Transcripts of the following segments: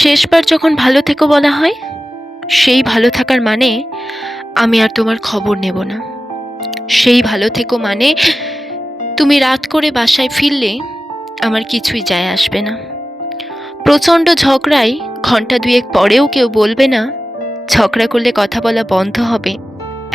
শেষবার যখন ভালো থেকো বলা হয়, সেই ভালো থাকার মানে আমি আর তোমার খবর নেব না। সেই ভালো থেকো মানে তুমি রাত করে বাসায় ফিরলে আমার কিছুই যায় আসবে না। প্রচণ্ড ঝগড়ায় ঘণ্টা দুয়েক পরেও কেউ বলবে না, ঝগড়া করলে কথা বলা বন্ধ হবে,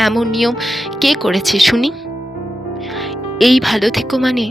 এমন নিয়ম কে করেছে শুনি? এই ভালো থেকো মানে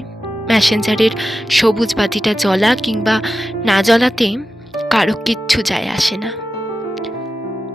ম্যাসেঞ্জারের সবুজ বাতিটা জ্বলা কিংবা না জ্বলাতে কারও কিচ্ছু যায় আসে না।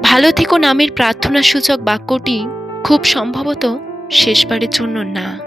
ভালো থেকো নামের প্রার্থনা সূচক বাক্যটি খুব সম্ভবত শেষবারের জন্য না।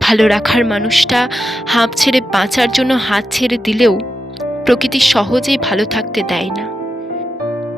ভালো রাখার মানুষটা হাঁপ ছেড়ে বাঁচার জন্য হাত ছেড়ে দিলেও প্রকৃতি সহজেই ভালো থাকতে দেয় না।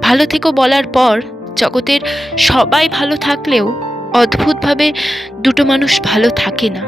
ভালো থেকো বলার পর জগতের সবাই ভালো থাকলেও অদ্ভুতভাবে দুটো মানুষ ভালো থাকে না।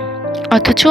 অথচ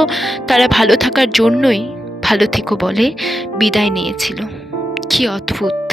তারা ভালো থাকার জন্যই ভালো থেকো বলে বিদায় নিয়েছিল। কি অদ্ভুত।